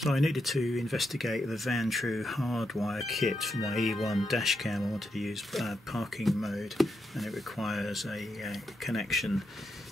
So I needed to investigate the Vantrue hardwire kit for my E1 dashcam. I wanted to use uh, parking mode and it requires a uh, connection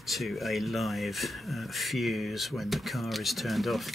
to a live uh, fuse when the car is turned off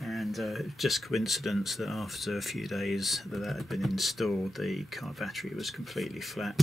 and uh, just coincidence that after a few days that that had been installed the car battery was completely flat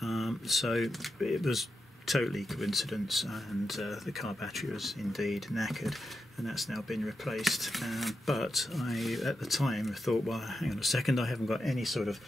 um, so it was totally coincidence and uh, the car battery was indeed knackered and that's now been replaced. Um, but I at the time thought well hang on a second I haven't got any sort of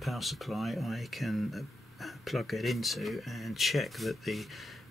power supply I can uh, plug it into and check that the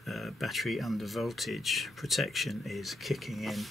uh, battery under voltage protection is kicking in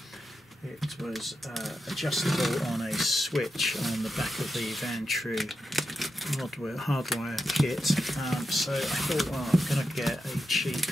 it was uh, adjustable on a switch on the back of the Vantrue hardware, hardwire kit. Um, so I thought, well, I'm going to get a cheap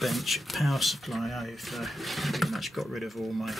bench power supply. I've uh, pretty much got rid of all my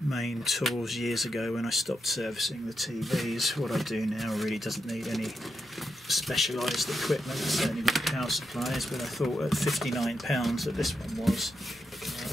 main tools years ago when I stopped servicing the TVs. What I do now really doesn't need any specialised equipment, certainly with power supplies, but I thought at £59 that this one was,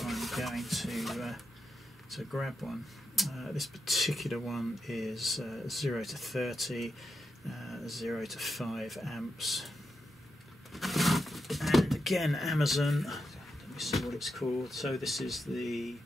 uh, Going to, uh, to grab one. Uh, this particular one is uh, 0 to 30, uh, 0 to 5 amps. And again, Amazon, let me see what it's called. So this is the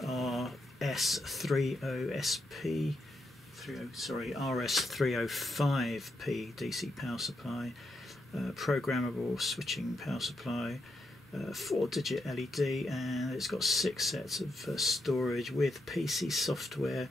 RS30SP, 30, sorry, RS305P DC power supply, uh, programmable switching power supply, uh, four digit LED and it's got six sets of uh, storage with PC software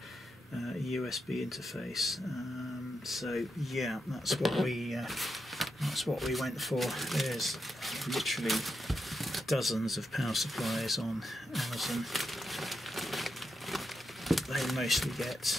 uh, USB interface. Um, so yeah that's what we uh, that's what we went for. There's literally dozens of power supplies on Amazon. They mostly get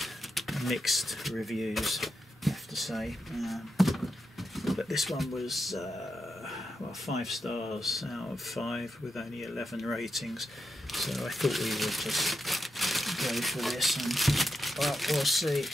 mixed reviews I have to say. Um, but this one was uh, well, five stars out of five with only 11 ratings. So I thought we would just go for this and well, we'll see.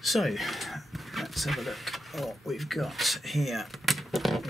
So let's have a look what we've got here.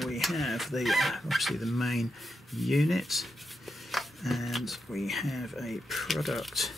We have the obviously the main unit and we have a product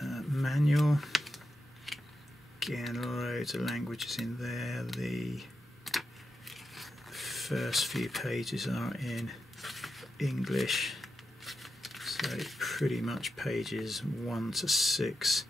uh, manual again loads of languages in there the first few pages are in English. So pretty much pages 1 to 6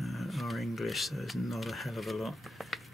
uh, are English. So there's not a hell of a lot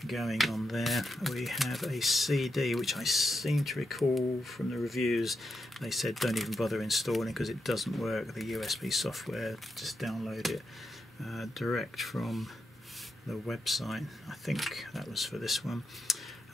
going on there. We have a CD which I seem to recall from the reviews. They said don't even bother installing because it doesn't work. The USB software just download it. Uh, direct from the website. I think that was for this one.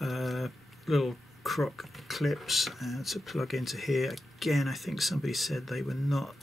Uh, little croc clips uh, to plug into here. Again, I think somebody said they were not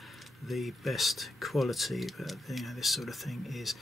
the best quality, but you know this sort of thing is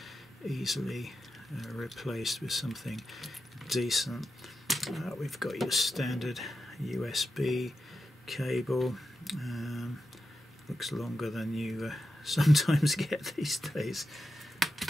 easily uh, replaced with something decent. Uh, we've got your standard USB cable. Um, looks longer than you uh, sometimes get these days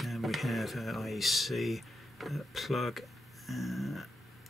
and we have our IEC uh, plug uh,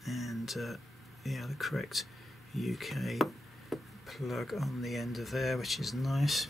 and uh, yeah the correct UK plug on the end of there which is nice.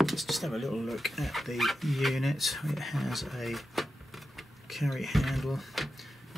Let's just have a little look at the unit. It has a carry handle.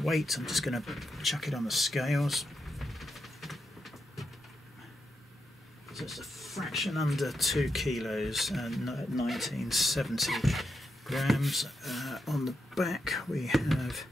Weight I'm just going to chuck it on the scales. So it's a fraction under two kilos and 1970 grams. Uh, on the back we have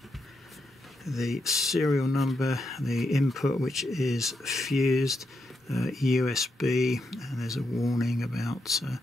the serial number, the input which is fused, uh, USB, and there's a warning about uh,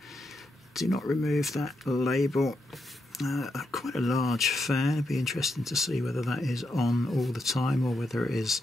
do not remove that label. Uh, quite a large fan, it'd be interesting to see whether that is on all the time or whether it is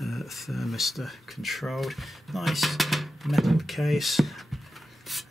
uh, thermistor controlled. Nice metal case,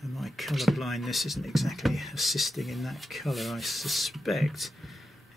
and my colour blindness isn't exactly assisting in that colour. I suspect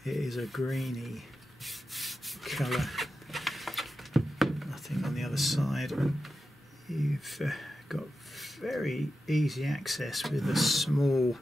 it is a greeny colour. Nothing on the other side. You've uh, got very easy access with a small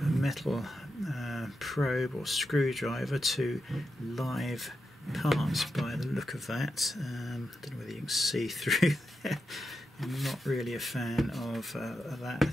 metal uh, probe or screwdriver to live parts by the look of that. Um, I don't know whether you can see through there. I'm not really a fan of, uh, of that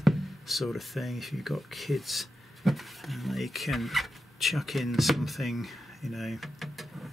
sort of thing. If you've got kids and they can chuck in something, you know,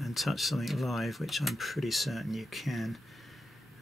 and touch something live, which I'm pretty certain you can,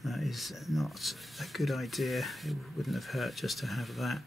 that is not a good idea. It wouldn't have hurt just to have that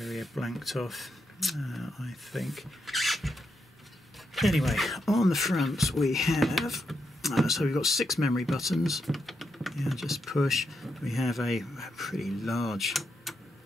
area blanked off, uh, I think. Anyway, on the front we have, uh, so we've got six memory buttons. Yeah, just push. We have a, pretty large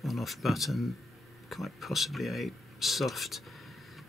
on-off button, quite possibly a soft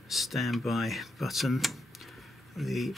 standby button. The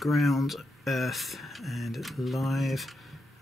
ground, earth, and live.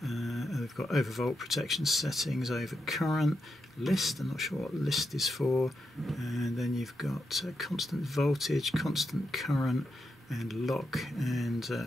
Uh, we've got overvolt protection settings, over current, list. I'm not sure what list is for. And then you've got uh, constant voltage, constant current, and lock, and uh,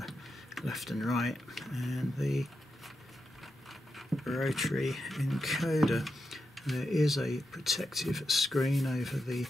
left and right, and the rotary encoder. There is a protective screen over the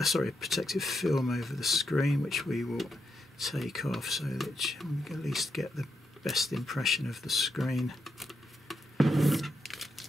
uh, sorry, protective film over the screen, which we will take off so that we can at least get the best impression of the screen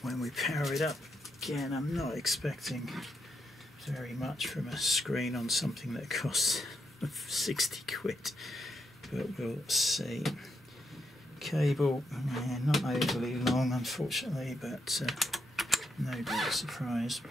when we power it up. Again, I'm not expecting very much from a screen on something that costs 60 quid, but we'll see. Cable, yeah, not overly long, unfortunately, but uh, no big surprise.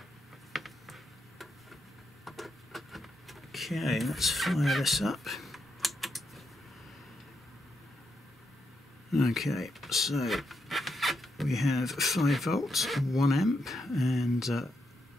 Okay, let's fire this up. Okay, so we have 5 volts, 1 amp, and uh,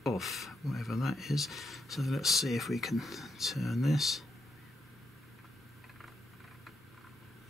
off, whatever that is. So let's see if we can turn this.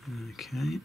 Okay.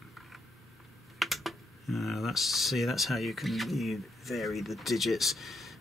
Uh, that's see that's how you can you vary the digits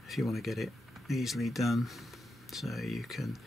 if you want to get it easily done. So you can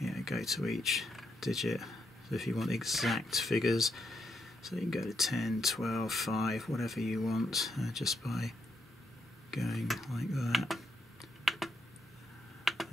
yeah go to each digit so if you want exact figures so you can go to 10 12 5 whatever you want uh, just by going like that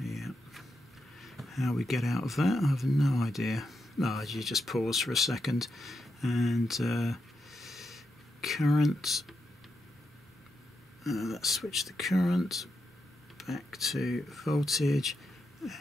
yeah how we get out of that I have no idea no you just pause for a second and uh, current uh, let's switch the current back to voltage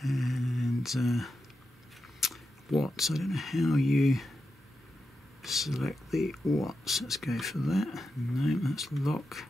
and uh, watts. I don't know how you select the watts. Let's go for that. No, that's lock.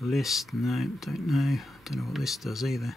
List, no, don't know. Don't know what this does either.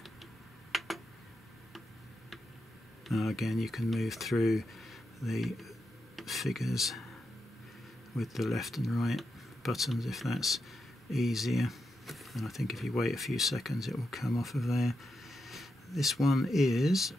Now again, you can move through the figures with the left and right buttons if that's easier. And I think if you wait a few seconds, it will come off of there. This one is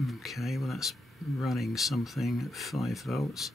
Okay, well that's running something at 5 volts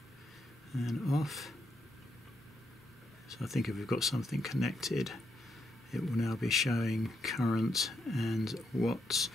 and off. So I think if we've got something connected, it will now be showing current and watts.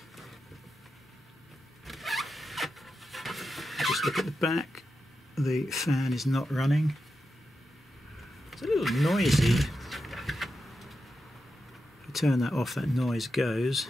Just look at the back, the fan is not running. It's a little noisy. If I turn that off, that noise goes.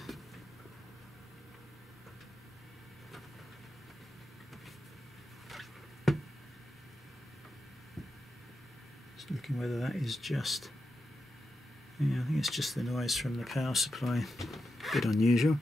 Just looking whether that is just yeah I think it's just the noise from the power supply. A bit unusual.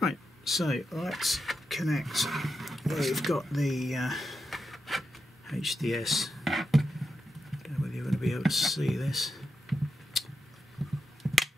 Right so let's connect. We've got the uh, HDS I don't know whether you're going to be able to see this.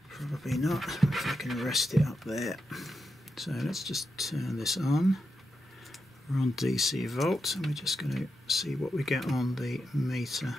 Probably not if I can rest it up there. So let's just turn this on. We're on DC volt and we're just going to see what we get on the meter.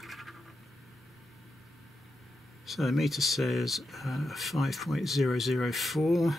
So the meter says uh, 5.004. Uh,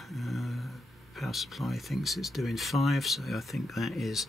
power supply thinks it's doing 5, so I think that is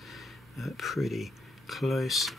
uh, pretty close.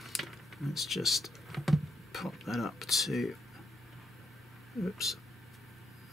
Let's just pop that up to. Oops.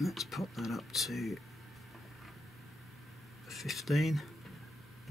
Let's pop that up to 15.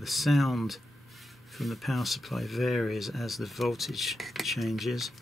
The sound from the power supply varies as the voltage changes.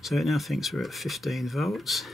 So it now thinks we're at 15 volts.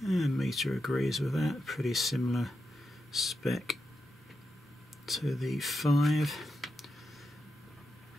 And meter agrees with that, pretty similar spec to the 5.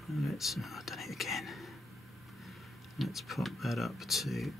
let's, oh, I've done it again. Let's pop that up to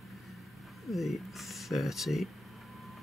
the 30.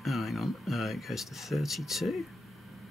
Oh, hang on, uh, it goes to 32.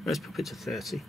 Let's pop it to 30.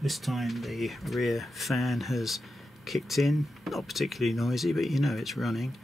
This time the rear fan has kicked in, not particularly noisy, but you know it's running.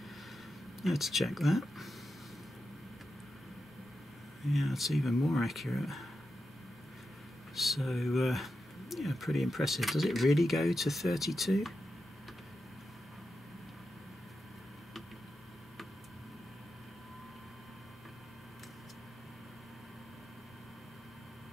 Let's check that. Yeah, it's even more accurate. So, uh, yeah, pretty impressive. Does it really go to 32?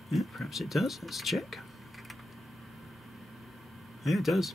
Yeah, perhaps it does. Let's check. Yeah, it does.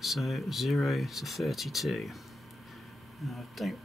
So 0 to 32. Now, I don't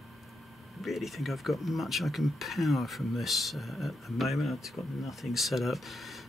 really think I've got much I can power from this uh, at the moment. I've got nothing set up.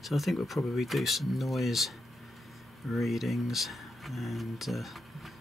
So I think we'll probably do some noise readings and uh,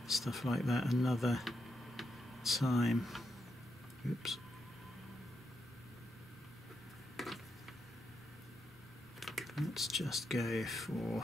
stuff like that another time. Oops. Let's just go for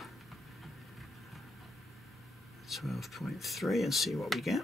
12.3 and see what we get.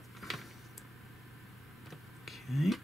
Okay.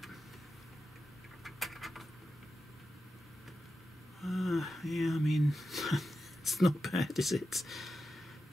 Uh, yeah, I mean, it's not bad, is it?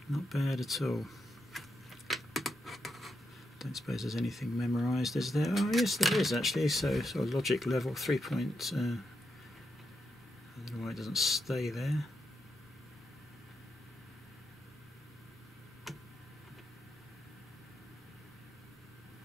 Not bad at all. Don't suppose there's anything memorised, is there? Oh, yes, there is actually. So, logic level 3. Point, uh, I don't know why it doesn't stay there.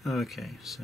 Okay, so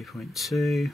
three point two.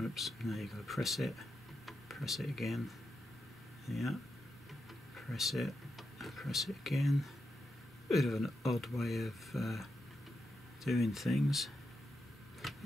Oops, now you've got to press it, press it again. Yeah, press it, press it again. Bit of an odd way of uh, doing things.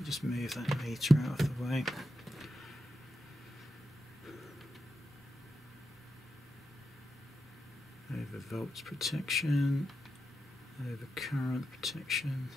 Just move that meter out of the way. over volts protection, over current protection.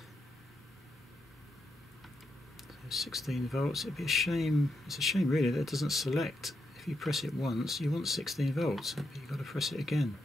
So 16 volts, it'd be a shame, it's a shame really that it doesn't select. If you press it once, you want 16 volts, but you've got to press it again.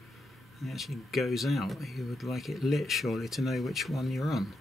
And it actually goes out. You would like it lit surely to know which one you're on.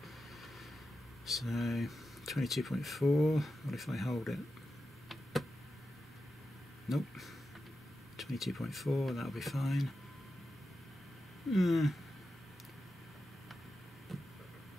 So 22.4, what if I hold it? Nope. 22.4, that'll be fine. Mm.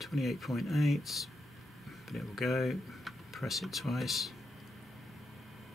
28.8, but it will go. Press it twice.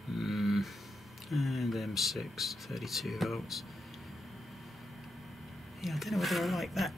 Mm. And M6, 32 volts. Yeah, I don't know whether I like that,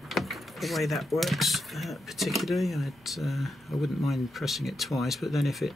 the way that works uh, particularly. I'd, uh, I wouldn't mind pressing it twice, but then if it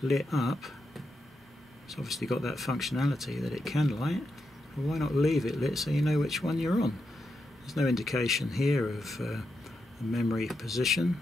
lit up, it's obviously got that functionality that it can light. Well, why not leave it lit so you know which one you're on? There's no indication here of uh, a memory position.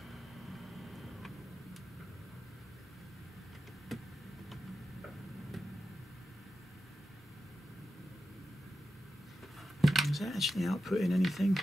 Is that actually outputting anything?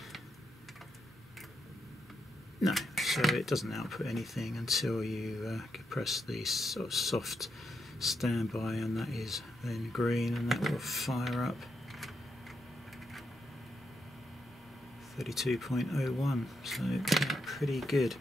No, so it doesn't output anything until you uh, press the sort of soft standby and that is then green and that will fire up. 32.01 so pretty good.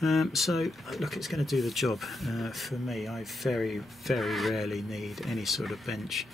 Um, so look it's going to do the job uh, for me. I very very rarely need any sort of bench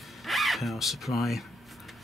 power supply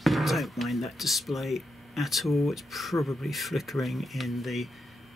don't mind that display at all it's probably flickering in the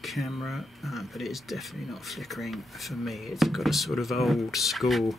camera uh, but it is definitely not flickering for me it's got a sort of old school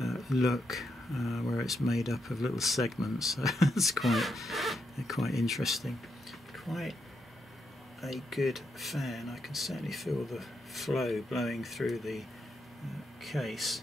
uh, look uh, where it's made up of little segments so it's quite quite interesting quite a good fan. I can certainly feel the flow blowing through the uh, case.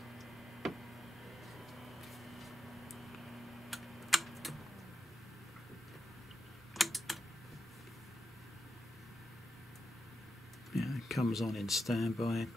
Yeah, it comes on in standby.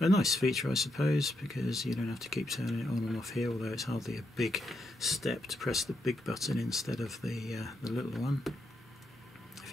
A nice feature, I suppose, because you don't have to keep turning it on and off here, although it's hardly a big step to press the big button instead of the, uh, the little one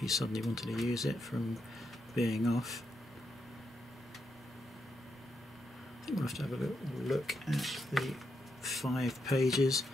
if you suddenly wanted to use it from being off. I think we'll have to have a little look at the five pages.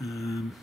Um,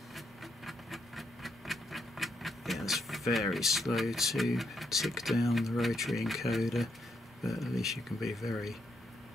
yeah, it's very slow to tick down the rotary encoder, but at least you can be very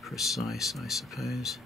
precise, I suppose.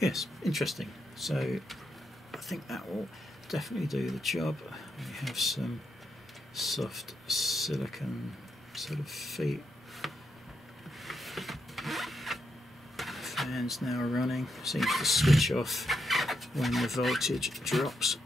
Yes, interesting. So I think that will definitely do the job. We have some soft silicon sort of feet. Fans now running, seems to switch off when the voltage drops.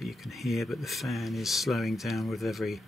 You can hear, but the fan is slowing down with every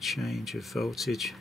change of voltage.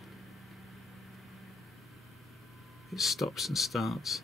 It stops and starts.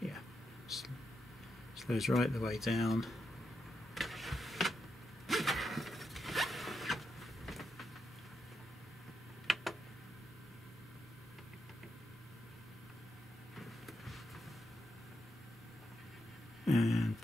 Yeah, slows right the way down.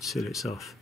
Till it's off.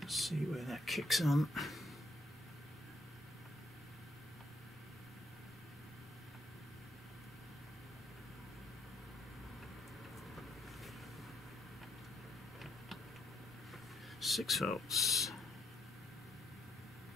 Let's see where that kicks on. Six volts.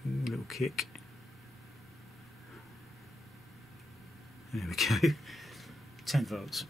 Ooh, little kick. There we go. 10 volts.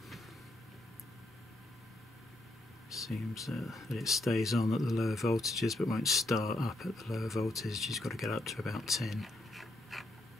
Seems uh, that it stays on at the lower voltages but won't start up at the lower voltage. You've got to get up to about 10.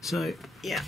So, yeah.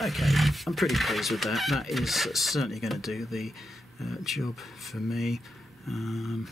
Okay, I'm pretty pleased with that. That is certainly going to do the uh, job for me. Um,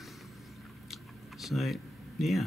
so, yeah.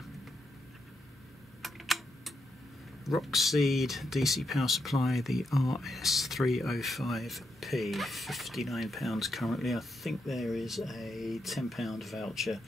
Rockseed DC power supply, the RS305P, £59 currently. I think there is a £10 voucher,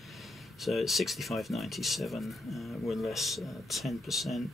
so it's 65.97, uh, we're less uh, 10%,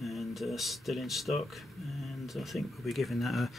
and uh, still in stock. And I think we'll be giving that a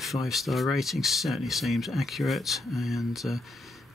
five star rating. Certainly seems accurate, and uh,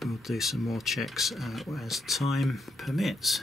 we'll do some more checks uh, as time permits.